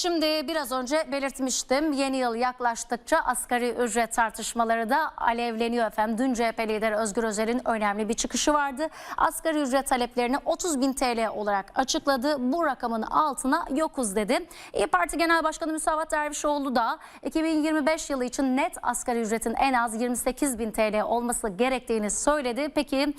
şimdi biraz önce belirtmiştim. Yeni yıl yaklaştıkça asgari ücret tartışmaları da alevleniyor efendim. Dün CHP lideri Özgür Özel'in önemli bir çıkışı vardı. Asgari ücret taleplerini 30 bin TL olarak açıkladı. Bu rakamın altına yokuz dedi. İyi Parti Genel Başkanı Müsavat Dervişoğlu da 2025 yılı için net asgari ücretin en az 28 bin TL olması gerektiğini söyledi. Peki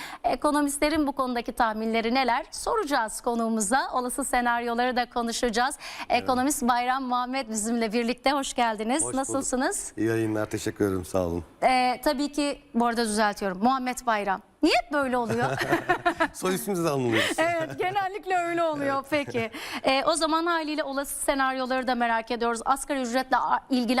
ekonomistlerin bu konudaki tahminleri neler? Soracağız konuğumuza. Olası senaryoları da konuşacağız. Ekonomist Bayram Muhammed bizimle birlikte. Hoş geldiniz. Hoş bulduk. Nasılsınız? İyi yayınlar teşekkür ederim sağ olun. Ee, tabii ki bu arada düzeltiyorum. Muhammed Bayram. Niye böyle oluyor? Soy ismimizi de anlıyoruz. evet genellikle öyle oluyor peki. Ee, o zaman haliyle olası senaryoları da merak ediyoruz. Asgari ücretle ilgili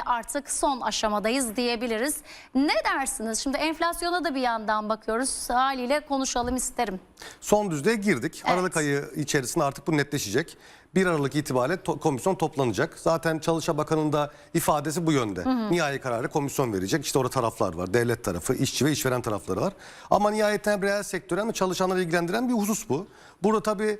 artık son aşamadayız diyebiliriz. Ne dersiniz? Şimdi enflasyona da bir yandan bakıyoruz. Haliyle konuşalım isterim. Son düzlüğe girdik. Evet. Aralık ayı içerisinde artık bu netleşecek. 1 Aralık itibariyle to- komisyon toplanacak. Zaten Çalışma Bakanı'nın da ifadesi bu yönde. Nihai kararı komisyon verecek. İşte orada taraflar var. Devlet tarafı, işçi ve işveren tarafları var. Ama nihayetinde reel sektörü hem çalışanları ilgilendiren bir husus bu. Burada tabii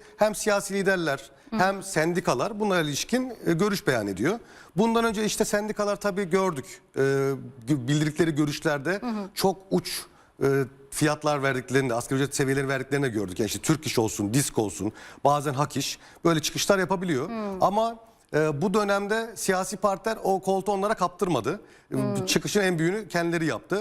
hem siyasi liderler hem sendikalar bunlara ilişkin e, görüş beyan ediyor. Bundan önce işte sendikalar tabii gördük. E, bildirdikleri görüşlerde çok uç e, fiyatlar verdiklerini, asgari ücret seviyeleri verdiklerini gördük. Yani işte Türk İş olsun, Disk olsun, bazen Hak İş böyle çıkışlar yapabiliyor. Ama e, bu dönemde siyasi partiler o koltuğu onlara kaptırmadı. E, Çıkışın en büyüğünü kendileri yaptı.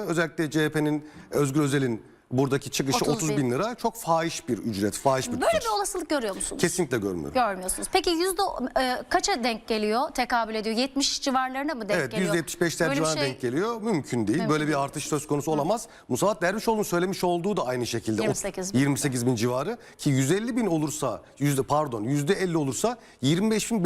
Özellikle CHP'nin Özgür Özel'in buradaki çıkışı 30 30 bin. bin lira çok fahiş bir ücret, fahiş bir Böyle tutar. bir olasılık görüyor musunuz? Kesinlikle görmüyorum. Görmüyorsunuz. Peki yüzde e, kaça denk geliyor? Tekabül ediyor. 70 civarlarına mı denk Evet geliyor? %75'ler Böyle bir civarına şey- denk geliyor. Mümkün değil. Böyle bir artış söz konusu olamaz. Musavat Dervişoğlu'nun söylemiş olduğu da aynı şekilde. O 28 bin. 28 bin civarı ki 150 bin olursa yüzde pardon yüzde 50 olursa 25 bin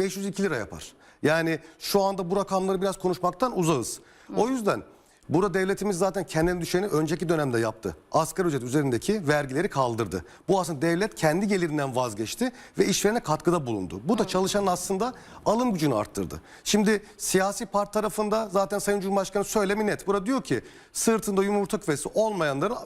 502 lira yapar. Yani şu anda bu rakamları biraz konuşmaktan uzağız. O yüzden Burada devletimiz zaten kendine düşeni önceki dönemde yaptı. Asgari ücret üzerindeki vergileri kaldırdı. Bu aslında devlet kendi gelirinden vazgeçti ve işverene katkıda bulundu. Bu da çalışanın aslında alım gücünü arttırdı. Şimdi siyasi parti tarafında zaten Sayın Cumhurbaşkanı söylemi net. Burada diyor ki sırtında yumurta küfesi olmayanların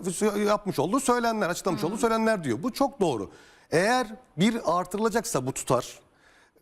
yapmış olduğu söylenenler, açıklamış olduğu söylenenler diyor. Bu çok doğru. Eğer bir artırılacaksa bu tutar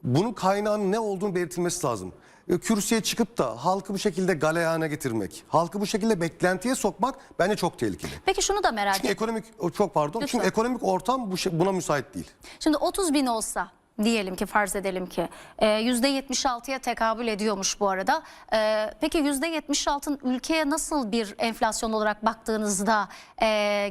bunun kaynağının ne olduğunu belirtilmesi lazım. E, Kürsüye çıkıp da halkı bu şekilde galeyana getirmek, halkı bu şekilde beklentiye sokmak bence çok tehlikeli. Peki şunu da merak Çünkü ediyorum. ekonomik, çok pardon, Lütfen. çünkü ekonomik ortam bu şey- buna müsait değil. Şimdi 30 bin olsa diyelim ki farz edelim ki e, %76'ya tekabül ediyormuş bu arada. E, peki %76'ın ülkeye nasıl bir enflasyon olarak baktığınızda e,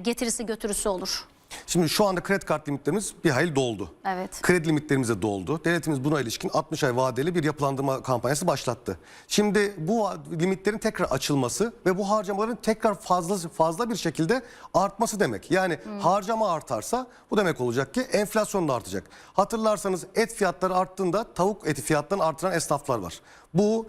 getirisi götürüsü olur? Şimdi şu anda kredi kart limitlerimiz bir hayli doldu. Evet. Kredi limitlerimiz de doldu. Devletimiz buna ilişkin 60 ay vadeli bir yapılandırma kampanyası başlattı. Şimdi bu limitlerin tekrar açılması ve bu harcamaların tekrar fazla fazla bir şekilde artması demek. Yani harcama artarsa bu demek olacak ki enflasyon da artacak. Hatırlarsanız et fiyatları arttığında tavuk eti fiyatlarını artıran esnaflar var. Bu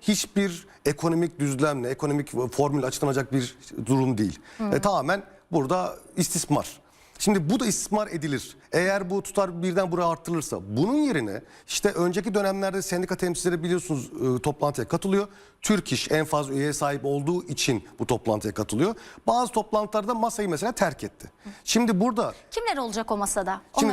hiçbir ekonomik düzlemle, ekonomik formül açıklanacak bir durum değil. E, tamamen burada istismar. Şimdi bu da istismar edilir. Eğer bu tutar birden buraya arttırılırsa bunun yerine işte önceki dönemlerde sendika temsilcileri biliyorsunuz e, toplantıya katılıyor. Türk İş en fazla üyeye sahip olduğu için bu toplantıya katılıyor. Bazı toplantılarda masayı mesela terk etti. Şimdi burada Kimler olacak o masada? Şimdi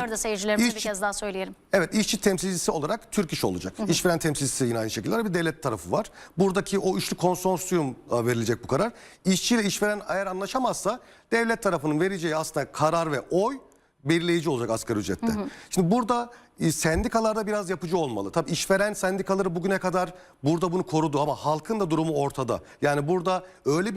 Onları da seyircilerimize bir kez daha söyleyelim. Evet işçi temsilcisi olarak Türk İş olacak. İşveren temsilcisi yine aynı şekilde. Bir devlet tarafı var. Buradaki o üçlü konsorsiyum e, verilecek bu karar. İşçi ile işveren eğer anlaşamazsa devlet tarafının vereceği aslında karar ve oy belirleyici olacak asgari ücrette. Şimdi burada e, sendikalarda biraz yapıcı olmalı. Tabii işveren sendikaları bugüne kadar burada bunu korudu ama halkın da durumu ortada. Yani burada öyle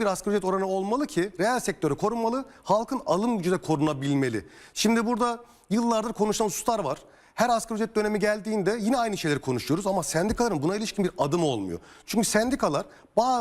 bir asgari ücret oranı olmalı ki reel sektörü korunmalı, halkın alım gücü de korunabilmeli. Şimdi burada yıllardır konuşulan hususlar var. Her asgari ücret dönemi geldiğinde yine aynı şeyleri konuşuyoruz ama sendikaların buna ilişkin bir adım olmuyor. Çünkü sendikalar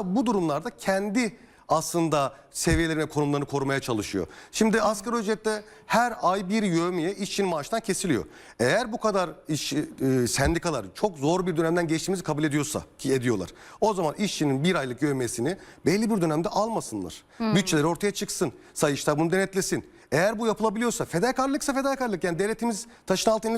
bu durumlarda kendi aslında seviyelerini konumlarını korumaya çalışıyor. Şimdi asgari ücrette her ay bir yövmiye işçinin maaştan kesiliyor. Eğer bu kadar iş, e, sendikalar çok zor bir dönemden geçtiğimizi kabul ediyorsa ki ediyorlar. O zaman işçinin bir aylık yövmiyesini belli bir dönemde almasınlar. Bütçeleri ortaya çıksın. Sayıştay bunu denetlesin. Eğer bu yapılabiliyorsa, fedakarlıksa fedakarlık yani devletimiz taşın altına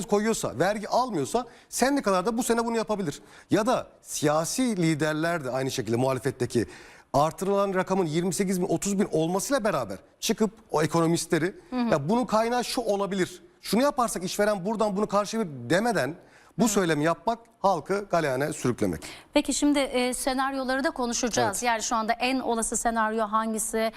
koyuyorsa, vergi almıyorsa sendikalar da bu sene bunu yapabilir. Ya da siyasi liderler de aynı şekilde muhalefetteki artırılan rakamın 28 bin 30 bin olmasıyla beraber çıkıp o ekonomistleri ya bunun kaynağı şu olabilir. Şunu yaparsak işveren buradan bunu karşılayabilir demeden bu söylemi yapmak halkı galeyana sürüklemek. Peki şimdi e, senaryoları da konuşacağız. Yani şu anda en olası senaryo hangisi?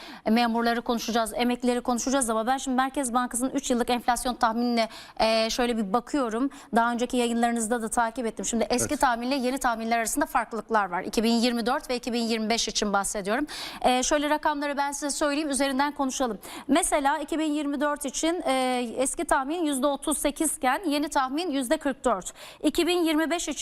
E, memurları konuşacağız, emeklileri konuşacağız ama ben şimdi Merkez Bankası'nın 3 yıllık enflasyon tahminine e, şöyle bir bakıyorum. Daha önceki yayınlarınızda da takip ettim. Şimdi eski tahminle yeni tahminler arasında farklılıklar var. 2024 ve 2025 için bahsediyorum. E, şöyle rakamları ben size söyleyeyim üzerinden konuşalım. Mesela 2024 için e, eski tahmin %38 iken yeni tahmin %44. 2025 için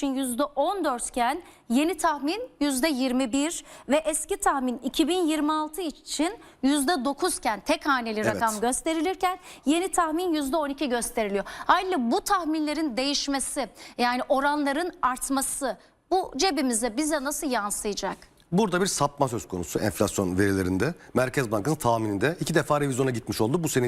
%14 iken yeni tahmin %21 ve eski tahmin 2026 için %9 iken tek haneli Evet. rakam gösterilirken yeni tahmin %12 gösteriliyor. Haliyle bu tahminlerin değişmesi yani oranların artması bu cebimize bize nasıl yansıyacak? Burada bir sapma söz konusu enflasyon verilerinde. Merkez Bankası'nın tahmininde iki defa revizyona gitmiş oldu bu sene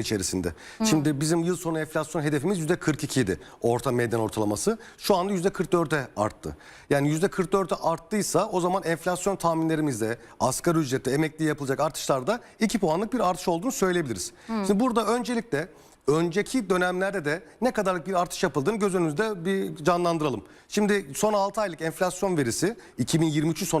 içerisinde. Şimdi bizim yıl sonu enflasyon hedefimiz %42 idi. Orta medyan ortalaması. Şu anda %44'e arttı. Yani %44'e arttıysa o zaman enflasyon tahminlerimizde asgari ücrette emekliye yapılacak artışlarda 2 puanlık bir artış olduğunu söyleyebiliriz. Şimdi burada öncelikle önceki dönemlerde de ne kadarlık bir artış yapıldığını göz önünüzde bir canlandıralım. Şimdi son 6 aylık enflasyon verisi 2023'ün son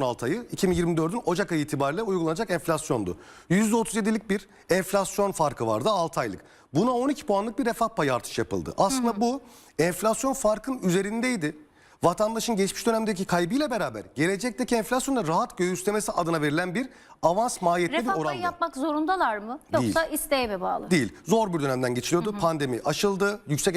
6 ayı 2024'ün Ocak ayı itibariyle uygulanacak enflasyondu. %37'lik bir enflasyon farkı vardı 6 aylık. Buna 12 puanlık bir refah payı artış yapıldı. Aslında bu enflasyon farkın üzerindeydi. Vatandaşın geçmiş dönemdeki kaybıyla beraber gelecekteki enflasyonu da rahat göğüslemesi adına verilen bir avans mahiyetli bir Refah payı orandı. yapmak zorundalar mı? Yoksa isteğe mi bağlı? Değil. Zor bir dönemden geçiliyordu. Pandemi aşıldı. Yüksek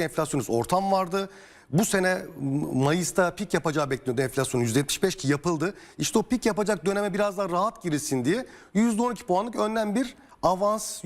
enflasyonist ortam vardı. Bu sene Mayıs'ta pik yapacağı bekleniyordu enflasyon %75 ki yapıldı. İşte o pik yapacak döneme biraz daha rahat girilsin diye %12 puanlık önden bir avans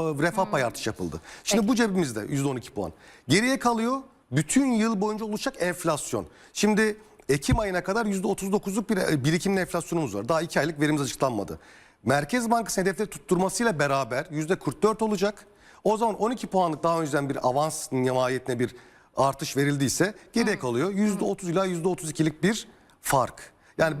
refah payı artış yapıldı. Şimdi bu cebimizde %12 puan. Geriye kalıyor bütün yıl boyunca oluşacak enflasyon. Şimdi Ekim ayına kadar %39'luk bir e, birikimli enflasyonumuz var. Daha 2 aylık verimiz açıklanmadı. Merkez Bankası hedefleri tutturmasıyla beraber %44 olacak. O zaman 12 puanlık daha önceden bir avans nihayetine bir artış verildiyse geriye kalıyor %30 ila %32'lik bir fark. Yani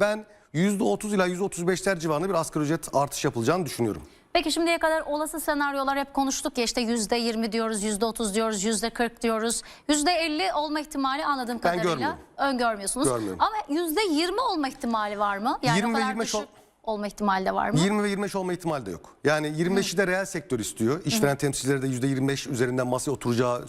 ben %30 ila %35'ler civarında bir asgari ücret artış yapılacağını düşünüyorum. Peki şimdiye kadar olası senaryolar hep konuştuk ya işte yüzde yirmi diyoruz, yüzde otuz diyoruz, yüzde kırk diyoruz. Yüzde elli olma ihtimali anladığım Ben kadarıyla görmüyorum. öngörmüyorsunuz. Görmüyorum. Ama yüzde yirmi olma ihtimali var mı? Yani 20 o ve kadar 25 ol- düşük olma ihtimali de var mı? 20 ve 25 olma ihtimali de yok. Yani 25'i de reel sektör istiyor. İşveren temsilcileri de %25 üzerinden masaya oturacağı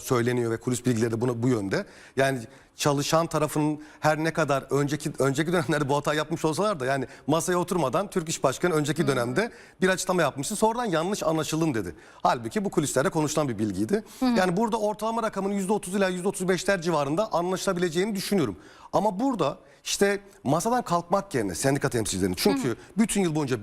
söyleniyor ve kulis bilgileri de bunu bu yönde. Yani çalışan tarafının her ne kadar önceki önceki dönemlerde bu hata yapmış olsalar da yani masaya oturmadan Türk İş Başkanı önceki dönemde bir açıklama yapmıştı. Sonradan yanlış anlaşıldım dedi. Halbuki bu kulislerde konuşulan bir bilgiydi. Yani burada ortalama rakamın %30 ila %35'ler civarında anlaşılabileceğini düşünüyorum. Ama burada işte masadan kalkmak yerine sendika temsilcilerinin çünkü bütün yıl boyunca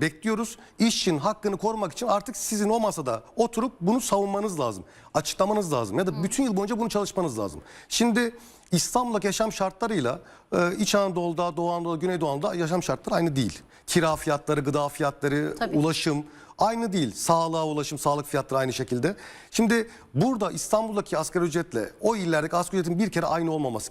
bekliyoruz. İşçinin hakkını korumak için artık sizin o masada oturup bunu savunmanız lazım. Açıklamanız lazım ya da bütün yıl boyunca bunu çalışmanız lazım. Şimdi İstanbul'daki yaşam şartlarıyla e, İç Anadolu'da, Doğu Anadolu, Güneydoğu Anadolu'da yaşam şartları aynı değil. Kira fiyatları, gıda fiyatları, Tabii. ulaşım aynı değil. Sağlığa ulaşım, sağlık fiyatları aynı şekilde. Şimdi burada İstanbul'daki asgari ücretle o illerdeki asgari ücretin bir kere aynı olmaması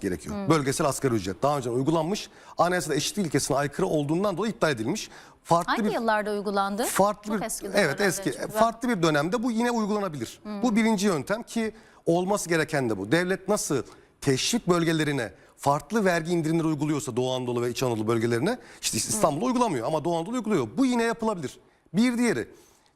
gerekiyor. Bölgesel asgari ücret daha önce uygulanmış. Anayasada eşitlik ilkesine aykırı olduğundan dolayı iptal edilmiş. Farklı Hangi bir yıllarda uygulandı? farklı Çok bir eski evet eski çünkü farklı bir dönemde bu yine uygulanabilir. Bu birinci yöntem ki olması gereken de bu. Devlet nasıl teşvik bölgelerine farklı vergi indirimleri uyguluyorsa Doğu Anadolu ve İç Anadolu bölgelerine işte İstanbul uygulamıyor ama Doğu Anadolu uyguluyor. Bu yine yapılabilir. Bir diğeri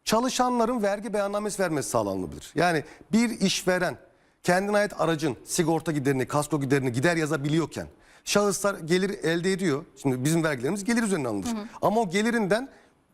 çalışanların vergi beyannamesi vermesi sağlanabilir. Yani bir işveren kendine ait aracın sigorta giderini, kasko giderini gider yazabiliyorken şahıslar gelir elde ediyor. Şimdi bizim vergilerimiz gelir üzerinden alınır. Ama o gelirinden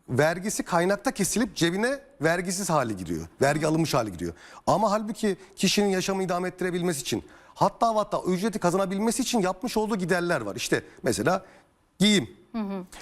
vergisi kaynakta kesilip cebine vergisiz hali giriyor. Vergi alınmış hali giriyor. Ama halbuki kişinin yaşamını idame ettirebilmesi için hatta hatta ücreti kazanabilmesi için yapmış olduğu giderler var. İşte mesela giyim,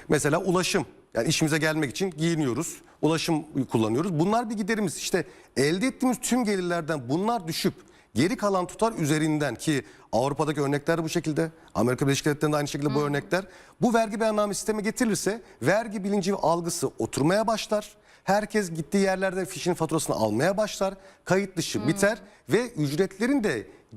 mesela ulaşım. Yani işimize gelmek için giyiniyoruz, ulaşım kullanıyoruz. Bunlar bir giderimiz. İşte elde ettiğimiz tüm gelirlerden bunlar düşüp geri kalan tutar üzerinden ki Avrupa'daki örnekler bu şekilde. Amerika Birleşik Devletleri'nde aynı şekilde bu örnekler. Bu vergi beyanname sistemi getirilirse vergi bilinci ve algısı oturmaya başlar. Herkes gittiği yerlerde fişin faturasını almaya başlar. Kayıt dışı biter ve ücretlerin de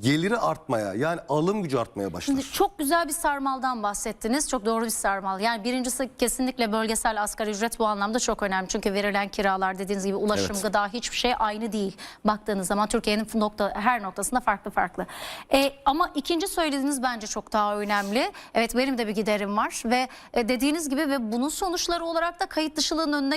geliri artmaya yani alım gücü artmaya başlar. Şimdi çok güzel bir sarmaldan bahsettiniz. Çok doğru bir sarmal. Yani birincisi kesinlikle bölgesel asgari ücret bu anlamda çok önemli. Çünkü verilen kiralar dediğiniz gibi ulaşım, Evet. gıda hiçbir şey aynı değil. Baktığınız zaman Türkiye'nin nokta, her noktasında farklı farklı. E, ama ikinci söylediğiniz bence çok daha önemli. Evet benim de bir giderim var ve e, dediğiniz gibi ve bunun sonuçları olarak da kayıt dışılığın önüne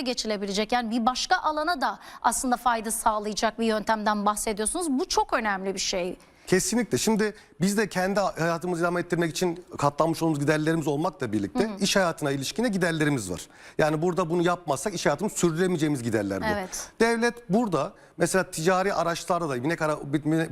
geçilebilecek. Yani bir başka alana da aslında fayda sağlayacak bir yöntemden bahsediyorsunuz. Bu çok önemli bir şey. Kesinlikle. Şimdi biz de kendi hayatımızı idame ettirmek için katlanmış olduğumuz giderlerimiz olmakla birlikte iş hayatına ilişkine giderlerimiz var. Yani burada bunu yapmazsak iş hayatımız sürdüremeyeceğimiz giderler bu. Evet. Devlet burada mesela ticari araçlarda da binek, ara,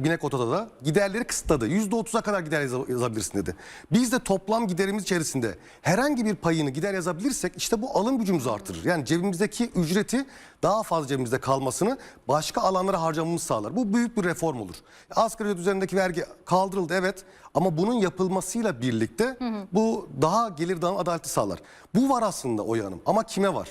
binek otoda da giderleri kısıtladı. %30'a kadar gider yaz- yazabilirsin dedi. Biz de toplam giderimiz içerisinde herhangi bir payını gider yazabilirsek işte bu alım gücümüzü artırır. Yani cebimizdeki ücreti daha fazla cebimizde kalmasını başka alanlara harcamamız sağlar. Bu büyük bir reform olur. Asgari ücret üzerindeki vergi kaldırıldı evet ama bunun yapılmasıyla birlikte bu daha gelir dağılım adaleti sağlar. Bu var aslında o yanım ama kime var?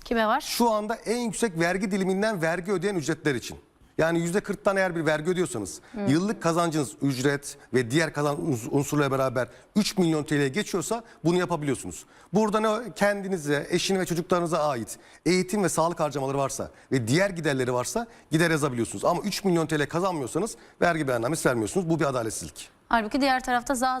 Kime var? Şu anda en yüksek vergi diliminden vergi ödeyen ücretler için. Yani yüzde 40'tan eğer bir vergi ödüyorsanız yıllık kazancınız ücret ve diğer kazanç uns- unsurlarla beraber 3 milyon TL'ye geçiyorsa bunu yapabiliyorsunuz. Burada ne kendinize, eşine ve çocuklarınıza ait eğitim ve sağlık harcamaları varsa ve diğer giderleri varsa gider yazabiliyorsunuz. Ama 3 milyon TL kazanmıyorsanız vergi beyannamesi vermiyorsunuz. Bu bir adaletsizlik. Halbuki diğer tarafta daha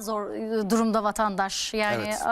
zor e, durumda vatandaş. Yani Evet.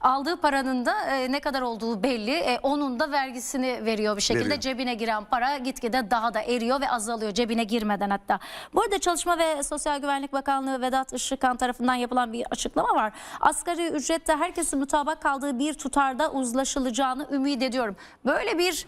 aldığı paranın da e, ne kadar olduğu belli. E, onun da vergisini veriyor bir şekilde. Veriyor. Cebine giren para gitgide daha da eriyor ve azalıyor cebine girmeden hatta. Bu arada Çalışma ve Sosyal Güvenlik Bakanlığı Vedat Işıkhan tarafından yapılan bir açıklama var. Asgari ücrette herkesin mutabak kaldığı bir tutarda uzlaşılacağını ümit ediyorum. Böyle bir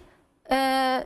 e,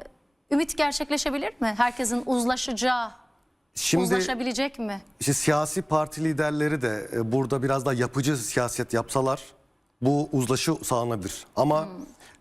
ümit gerçekleşebilir mi? Herkesin uzlaşacağı, Şimdi uzlaşabilecek mi? İşte siyasi parti liderleri de e, burada biraz daha yapıcı siyaset yapsalar bu uzlaşı sağlanabilir. Ama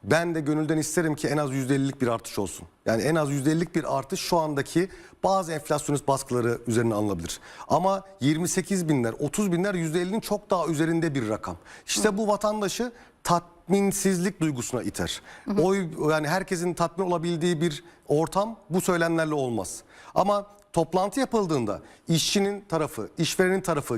ben de gönülden isterim ki en az %50'lik bir artış olsun. Yani en az %50'lik bir artış şu andaki bazı enflasyonist baskıları üzerine alınabilir. Ama 28 binler, 30 binler %50'nin çok daha üzerinde bir rakam. İşte bu vatandaşı tatminsizlik duygusuna iter. Oy yani herkesin tatmin olabildiği bir ortam bu söylemlerle olmaz. Ama toplantı yapıldığında işçinin tarafı, işverenin tarafı,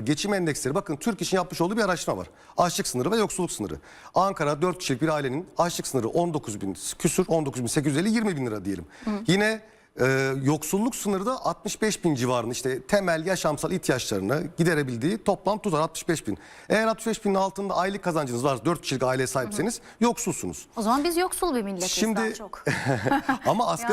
geçim endeksleri bakın Türk İş'in yapmış olduğu bir araştırma var. Açlık sınırı ve yoksulluk sınırı. Ankara 4 kişilik bir ailenin açlık sınırı 19 bin küsür 19 bin 850 20 bin lira diyelim. Yine e, yoksulluk sınırı da 65 bin civarında işte temel yaşamsal ihtiyaçlarını giderebildiği toplam tutar 65 bin. Eğer 65 binin altında aylık kazancınız varsa 4 kişilik aileye sahipseniz yoksulsunuz. O zaman biz yoksul bir milletiz Şimdi- daha çok. Ama asgari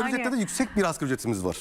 Yani. ücrette de yüksek bir asgari ücretimiz var.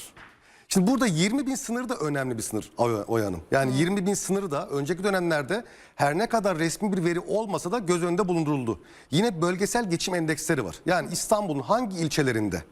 Şimdi burada 20 bin sınırı da önemli bir sınır Oya Hanım. Yani 20 bin sınırı da önceki dönemlerde her ne kadar resmi bir veri olmasa da göz önünde bulunduruldu. Yine bölgesel geçim endeksleri var. Yani İstanbul'un hangi ilçelerinde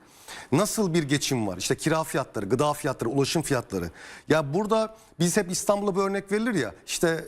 nasıl bir geçim var? İşte kira fiyatları, gıda fiyatları, ulaşım fiyatları. Ya burada biz hep İstanbul'a bir örnek verilir ya. İşte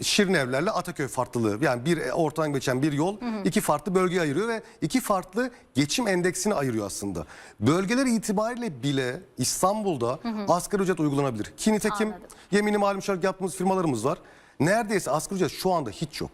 Şirinevlerle Ataköy farklılığı. Yani bir ortadan geçen bir yol iki farklı bölgeye ayırıyor ve iki farklı geçim endeksini ayırıyor aslında. Bölgeler itibariyle bile İstanbul'da asgari ücret uygulanabilir. Ki nitekim Anladım. yemini malum müşterek yaptığımız firmalarımız var. Neredeyse asgari ücret şu anda hiç yok.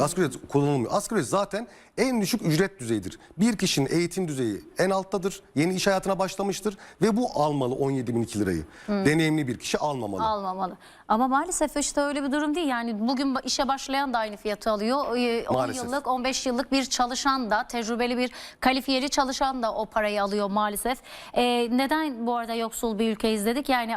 Asgari ücret kullanılmıyor. Asgari ücret zaten en düşük ücret düzeyidir. Bir kişinin eğitim düzeyi en alttadır. Yeni iş hayatına başlamıştır ve bu almalı 17 bin iki lirayı. Deneyimli bir kişi almamalı. Almamalı. Ama maalesef işte öyle bir durum değil. Yani bugün işe başlayan da aynı fiyatı alıyor. Ee, 10 Maalesef. yıllık, 15 yıllık bir çalışan da, tecrübeli bir kalifiyeli çalışan da o parayı alıyor maalesef. Ee, neden bu arada yoksul bir ülkeyiz dedik? Yani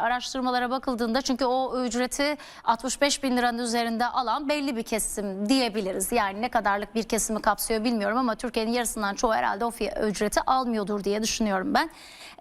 araştırmalara bakıldığında çünkü o ücreti 65 bin liranın üzerinde alan belli bir kesim diyebiliriz. Yani ne kadarlık bir kesimi kapsıyor bilmiyorum ama Türkiye'nin yarısından çoğu herhalde o ücreti almıyordur diye düşünüyorum ben.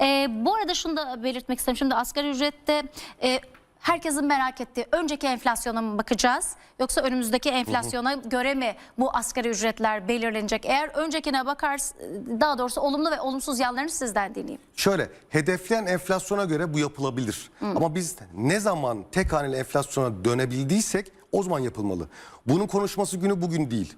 Ee, bu arada şunu da belirtmek istedim. Şimdi asgari ücrette... e, Herkesin merak ettiği önceki enflasyona mı bakacağız yoksa önümüzdeki enflasyona göre mi bu asgari ücretler belirlenecek? Eğer öncekine bakars daha doğrusu olumlu ve olumsuz yanlarını sizden dinleyeyim. Şöyle hedefleyen enflasyona göre bu yapılabilir. Ama biz ne zaman tek haneli enflasyona dönebildiysek o zaman yapılmalı. Bunun konuşması günü bugün değil.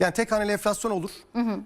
Yani tek haneli enflasyon olur.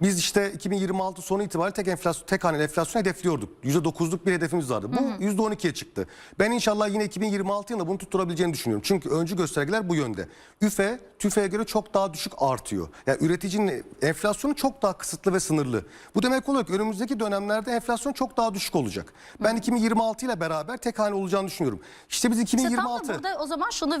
Biz işte 2026 sonu itibariyle tek enflasyon tek haneli enflasyon hedefliyorduk. %9'luk bir hedefimiz vardı. Bu %12'ye çıktı. Ben inşallah yine 2026 yılında bunu tutturabileceğini düşünüyorum. Çünkü öncü göstergeler bu yönde. üfe TÜFE'ye göre çok daha düşük artıyor. Yani üreticinin enflasyonu çok daha kısıtlı ve sınırlı. Bu demek oluyor ki önümüzdeki dönemlerde enflasyon çok daha düşük olacak. Ben 2026 ile beraber tek hane olacağını düşünüyorum. İşte biz İşte tam 2026 da burada o zaman şunu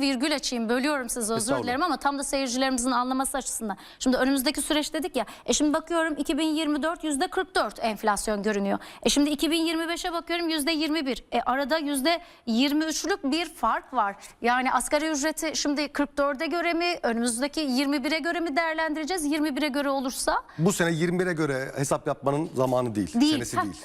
virgül açayım. Bölüyorum sizi özür Estağfurullah. dilerim ama tam da seyircilerimizin anlaması açısından. Şimdi önümüzdeki süreç dedik ya. E şimdi bakıyorum 2024 yüzde 44 enflasyon görünüyor. E şimdi 2025'e bakıyorum yüzde 21. E arada yüzde 23'lük bir fark var. Yani asgari ücreti şimdi 44'e göre mi önümüzdeki 21'e göre mi değerlendireceğiz? 21'e göre olursa bu sene 21'e göre hesap yapmanın zamanı değil. değil. Senesi Heh, değil.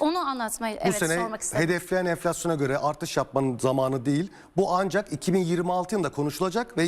Onu anlatmayı Bu evet sene sormak istedim. hedefleyen enflasyona göre artış yapmanın zamanı değil. Bu ancak 2026 yılında konuşulacak ve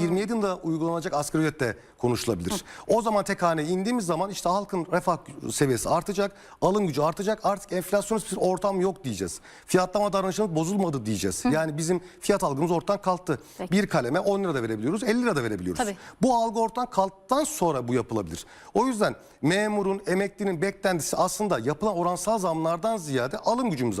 2027 yılında uygulanacak asgari ücrette konuşulabilir. O zaman tek hane indiğimiz zaman işte halkın refah seviyesi artacak, alım gücü artacak. Artık enflasyonist bir ortam yok diyeceğiz. Fiyatlama davranışımız bozulmadı diyeceğiz. Yani bizim fiyat algımız ortadan kalktı. Peki. Bir kaleme 10 lira da verebiliyoruz, 50 lira da verebiliyoruz. Tabii. Bu algı ortadan kalktıktan sonra bu yapılabilir. O yüzden memurun, emeklinin beklentisi aslında yapılan oransal zamlardan ziyade alım gücümüz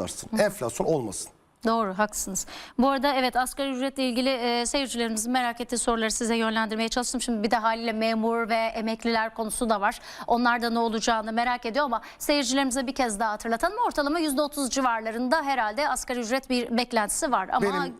artsın. Enflasyon olmasın. Doğru haklısınız. Bu arada evet asgari ücretle ilgili e, seyircilerimizin merak ettiği soruları size yönlendirmeye çalıştım. Şimdi bir de haliyle memur ve emekliler konusu da var. Onlar da ne olacağını merak ediyor ama seyircilerimize bir kez daha hatırlatalım. Ortalama %30 civarlarında herhalde asgari ücret bir beklentisi var. Ama Benim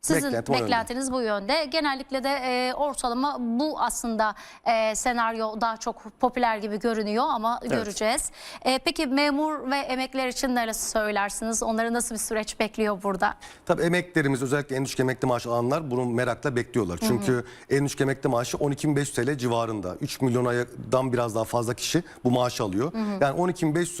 sizin yönde. beklentiniz bu yönde. Genellikle de e, ortalama bu aslında e, senaryo daha çok popüler gibi görünüyor ama göreceğiz. E, peki memur ve emekliler için neler söylersiniz? Onları nasıl bir süreç bekliyor burada? Tabii emeklerimiz özellikle en düşük emekli maaşı alanlar bunu merakla bekliyorlar. Çünkü en düşük emekli maaşı 12.500 TL civarında. 3 milyondan biraz daha fazla kişi bu maaşı alıyor. Yani 12.500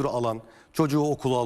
lira alan, çocuğu okula,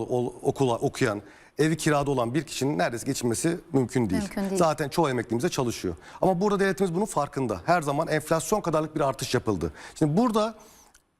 okula okuyan, evi kirada olan bir kişinin neredeyse geçinmesi mümkün değil. Mümkün değil. Zaten çoğu emeklimiz de çalışıyor. Ama burada devletimiz bunun farkında. Her zaman enflasyon kadarlık bir artış yapıldı. Şimdi burada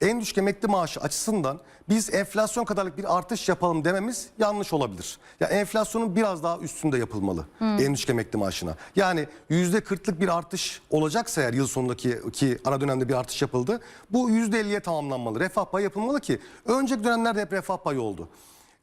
en düşük emekli maaşı açısından biz enflasyon kadarlık bir artış yapalım dememiz yanlış olabilir. Ya enflasyonun biraz daha üstünde yapılmalı en düşük emekli maaşına. Yani yüzde kırklık bir artış olacaksa eğer yıl sonundaki ki ara dönemde bir artış yapıldı. Bu yüzde elliye tamamlanmalı. Refah payı yapılmalı ki önceki dönemlerde hep refah payı oldu.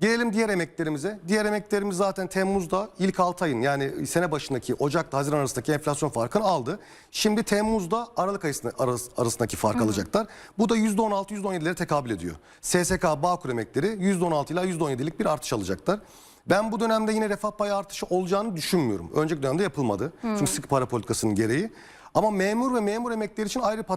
Gelelim diğer emeklerimize. Diğer emeklerimiz zaten Temmuz'da ilk 6 ayın yani sene başındaki Ocak'ta Haziran arasındaki enflasyon farkını aldı. Şimdi Temmuz'da Aralık ayısında- arası- arasındaki fark alacaklar. Bu da %16 %17'lere tekabül ediyor. SSK Bağkur emekleri %16 ile %17'lik bir artış alacaklar. Ben bu dönemde yine refah payı artışı olacağını düşünmüyorum. Önceki dönemde yapılmadı. Çünkü sık para politikasının gereği. Ama memur ve memur emekleri için ayrı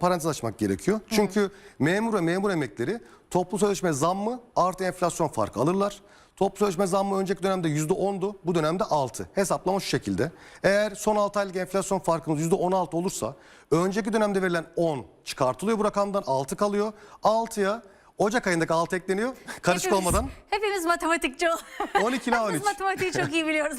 parantez açmak gerekiyor. Çünkü memur ve memur emekleri toplu sözleşme zammı artı enflasyon farkı alırlar. Toplu sözleşme zammı önceki dönemde %10'du, bu dönemde 6. Hesaplama şu şekilde. Eğer son 6 aylık enflasyon farkımız %16 olursa önceki dönemde verilen 10 çıkartılıyor bu rakamdan 6 kalıyor. 6'ya Ocak ayındaki 6 ekleniyor karışık Hepimiz- olmadan. Hepimiz matematikçi ol- 12 ila Hepimiz 13. matematiği çok iyi biliyoruz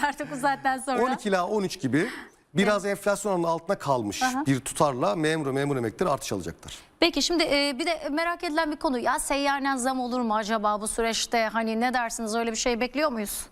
artık bu saatten sonra. 12 ila 13 gibi biraz enflasyonun altında kalmış bir tutarla memur memur emekleri artış alacaklar. Peki şimdi e, bir de merak edilen bir konu. Ya seyyanen zam olur mu acaba bu süreçte? Hani ne dersiniz öyle bir şey bekliyor muyuz?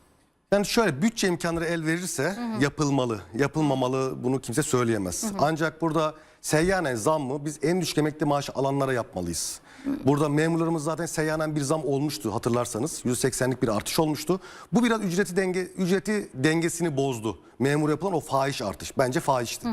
Yani şöyle bütçe imkanları el verirse yapılmalı. Yapılmamalı bunu kimse söyleyemez. Ancak burada seyyanen zammı biz en düşük emekli maaşı alanlara yapmalıyız. Burada memurlarımız zaten seyyanen bir zam olmuştu hatırlarsanız. %80'lik bir artış olmuştu. Bu biraz ücreti denge ücreti dengesini bozdu. Memur yapılan o fahiş artış. Bence fahişti.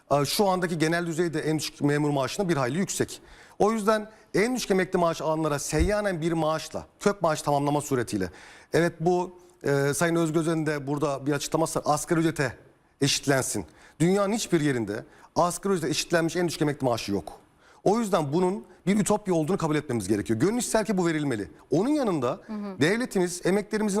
Ee, Şu andaki genel düzeyde en düşük memur maaşına bir hayli yüksek. O yüzden en düşük emekli maaş alanlara seyyanen bir maaşla, kök maaş tamamlama suretiyle. Evet bu e, Sayın Özgür Özel'in de burada bir açıklaması. Asgari ücrete eşitlensin. Dünyanın hiçbir yerinde asgari ücrete eşitlenmiş en düşük emekli maaşı yok. O yüzden bunun bir ütopya olduğunu kabul etmemiz gerekiyor. Gönül ki bu verilmeli. Onun yanında devletimiz emeklerimizin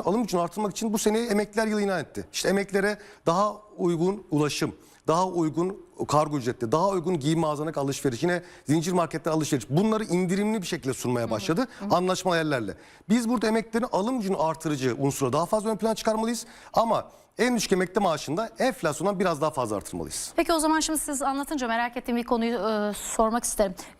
alım gücünü artırmak için bu seneyi emekliler yılı ilan etti. İşte emeklilere daha uygun ulaşım, daha uygun kargo ücretli, daha uygun giyim mağazanak alışveriş, yine zincir marketler alışveriş. Bunları indirimli bir şekilde sunmaya başladı anlaşma yerlerle. Biz burada emeklerin alım gücünü artırıcı unsura daha fazla ön plana çıkarmalıyız. Ama en düşük emekli maaşında enflasyondan biraz daha fazla artırmalıyız. Peki o zaman şimdi siz anlatınca merak ettiğim bir konuyu e, sormak isterim.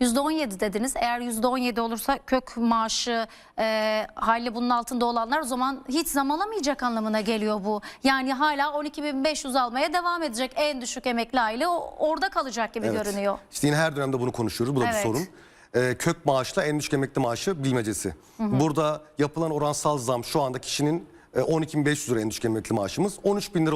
%17 dediniz. Eğer %17 olursa kök maaşı e, hali bunun altında olanlar o zaman hiç zam alamayacak anlamına geliyor bu. Yani hala 12.500 almaya devam edecek en düşük emekli aile o orada kalacak gibi Evet. görünüyor. İşte yine her dönemde bunu konuşuyoruz. Bu da Evet. bir sorun. Ee, kök maaşla en düşük emekli maaşı bilmecesi. Burada yapılan oransal zam şu anda kişinin 12.500 lira en düşük emekli maaşımız 13.000 lira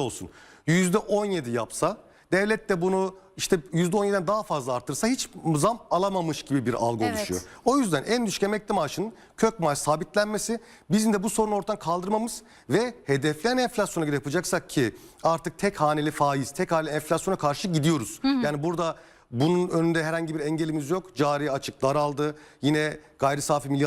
olsun. %17 yapsa devlet de bunu işte %17'den daha fazla arttırsa hiç zam alamamış gibi bir algı Evet. oluşuyor. O yüzden en düşük emekli maaşının kök maaş sabitlenmesi bizim de bu sorunu ortadan kaldırmamız ve hedeflenen enflasyona göre yapacaksak ki artık tek haneli faiz, tek haneli enflasyona karşı gidiyoruz. Yani burada bunun önünde herhangi bir engelimiz yok. Cari açık daraldı. Yine gayri safi milli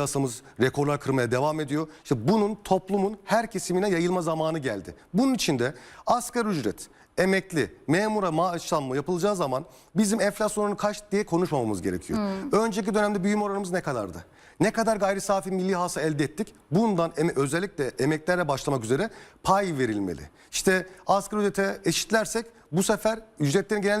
hasamız rekorlar kırmaya devam ediyor. İşte bunun toplumun her kesimine yayılma zamanı geldi. Bunun için de asgari ücret, emekli, memura maaş zammı yapılacağı zaman bizim enflasyon oranı kaç diye konuşmamamız gerekiyor. Önceki dönemde büyüme oranımız ne kadardı? Ne kadar gayri safi milli hasa elde ettik? Bundan eme- özellikle emeklerle başlamak üzere pay verilmeli. İşte asgari ücrete eşitlersek bu sefer ücretlerin genel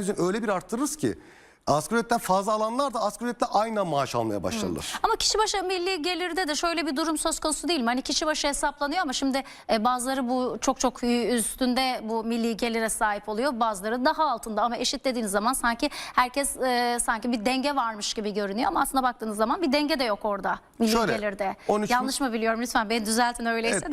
düzeyini öyle bir arttırırız ki asgari ücretten fazla alanlar da asgari ücretle aynı maaş almaya başlarlar. Ama kişi başı milli gelirde de şöyle bir durum söz konusu değil mi? Hani kişi başı hesaplanıyor ama şimdi e, bazıları bu çok çok üstünde bu milli gelire sahip oluyor. Bazıları daha altında ama eşit dediğiniz zaman sanki herkes e, sanki bir denge varmış gibi görünüyor ama aslında baktığınız zaman bir denge de yok orada milli Şöyle, gelirde. 13 Yanlış mı biliyorum lütfen beni düzeltin öyleyse Evet,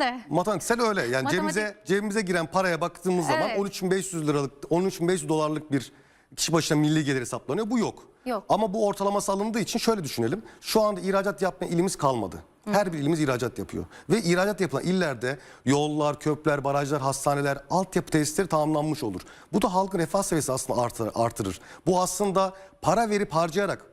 de. matematiksel öyle. Yani Matematik- cebimize cebimize giren paraya baktığımız zaman Evet. 13.500 liralık 13.500 dolarlık bir kişi başına milli gelir hesaplanıyor. Bu yok. Yok. Ama bu ortalaması alındığı için şöyle düşünelim. Şu anda ihracat yapmayan ilimiz kalmadı. Her bir ilimiz ihracat yapıyor. Ve ihracat yapılan illerde yollar, köprüler, barajlar, hastaneler, altyapı tesisleri tamamlanmış olur. Bu da halkın refah seviyesi aslında artır, artırır. Bu aslında para verip harcayarak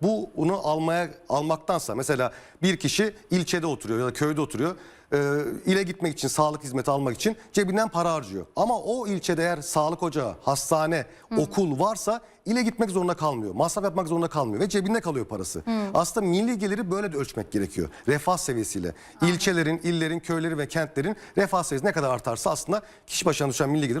bu bunu almaya almaktansa mesela bir kişi ilçede oturuyor ya da köyde oturuyor. E, ile gitmek için, sağlık hizmeti almak için cebinden para harcıyor. Ama o ilçede eğer sağlık ocağı, hastane, okul varsa ile gitmek zorunda kalmıyor. Masraf yapmak zorunda kalmıyor ve cebinde kalıyor parası. Aslında milli geliri böyle de ölçmek gerekiyor. Refah seviyesiyle. İlçelerin, illerin, köylerin ve kentlerin refah seviyesi ne kadar artarsa aslında kişi başına düşen milli gelir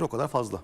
o kadar fazla.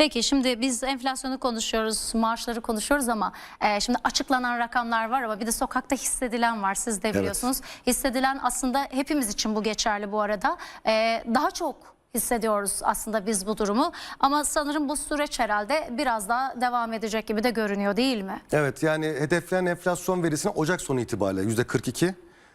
Peki şimdi biz enflasyonu konuşuyoruz, maaşları konuşuyoruz ama e, şimdi açıklanan rakamlar var ama bir de sokakta hissedilen var. Siz de biliyorsunuz. Hissedilen aslında hepimiz için bu geçerli bu arada. E, daha çok hissediyoruz aslında biz bu durumu ama sanırım bu süreç herhalde biraz daha devam edecek gibi de görünüyor değil mi? Evet yani hedeflenen enflasyon verisine Ocak sonu itibariyle yüzde 42.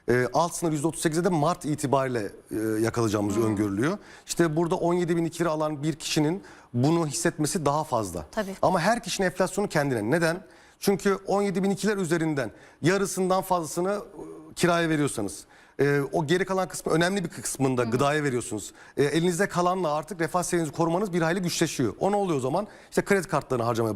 E, alt sınır %38'e de Mart itibariyle e, yakalayacağımız öngörülüyor. İşte burada 17 bin lira alan bir kişinin bunu hissetmesi daha fazla. Tabii. Ama her kişinin enflasyonu kendine. Neden? Çünkü 17 bin ikiler üzerinden yarısından fazlasını e, kiraya veriyorsanız e, o geri kalan kısmı önemli bir kısmında gıdaya veriyorsunuz. E, elinizde kalanla artık refah seviyenizi korumanız bir hayli güçleşiyor. O ne oluyor o zaman? İşte kredi kartlarını harcamaya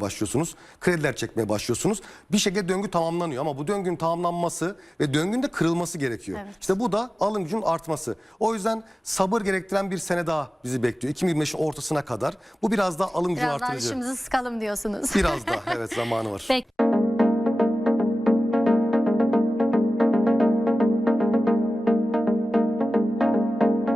başlıyorsunuz. Krediler çekmeye başlıyorsunuz. Bir şekilde döngü tamamlanıyor ama bu döngünün tamamlanması ve döngünün de kırılması gerekiyor. Evet. İşte bu da alım gücünün artması. O yüzden sabır gerektiren bir sene daha bizi bekliyor. 2025'in ortasına kadar. Bu biraz daha alım gücünü Biraz daha artırıcı. işimizi sıkalım diyorsunuz. Biraz daha evet zamanı var. Peki.